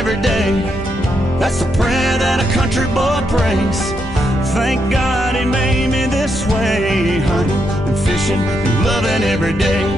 every day. That's the prayer that a country boy prays. Thank God he made me this way, hunting and fishing and loving every day.